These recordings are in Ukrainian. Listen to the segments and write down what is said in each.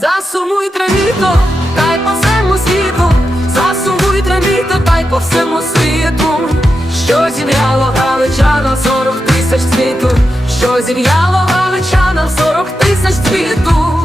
Засумуй треміто, та й по всьому світу, засумуй треміто, та й по всьому світу, що зів'яло галичана сорок тисяч цвіту, що зів'яло галичана сорок тисяч цвіту,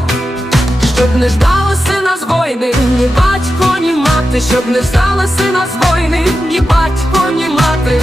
щоб не ждало сина з войни, ні батько, ні мати, щоб не ждало сина з войни, ні батько, ні мати.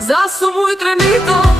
Засумуй треміто,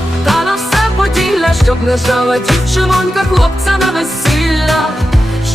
щоб не ждала дівчинонька хлопця на весілля,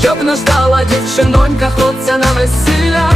щоб не ждала дівчинонька хлопця на весілля.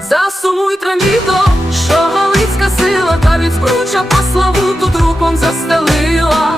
Засумуй треміто, що галицька сила, та від збруча по славуту трупом застелила,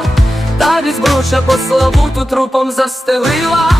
та від збруча по славуту трупом застелила.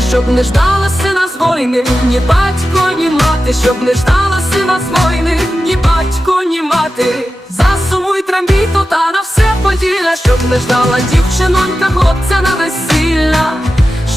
Щоб не ждала сина з войни, ні батько, ні мати, щоб не ждала сина з войни, ні батько, ні мати. Засумуй трембіту та на все поділля, щоб не ждала дівчинонька хлопця на весілля,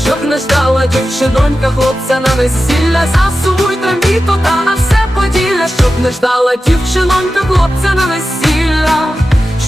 щоб не ждала дівчинонька хлопця на весілля, засумуй трембіту та на все поділля, щоб не ждала дівчинонька хлопця на весілля.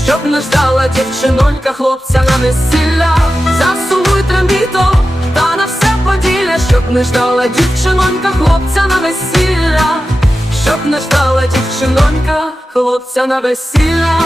Щоб не ждала дівчинонька хлопця на весілля, не ждала дівчинонька хлопця на весілля, щоб не ждала дівчинонька хлопця на весілля.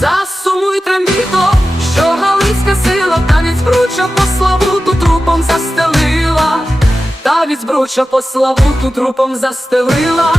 Засумуй трембіто, що галицька сила, та від збруча по славуту трупом застелила, та від збруча по славуту трупом застелила.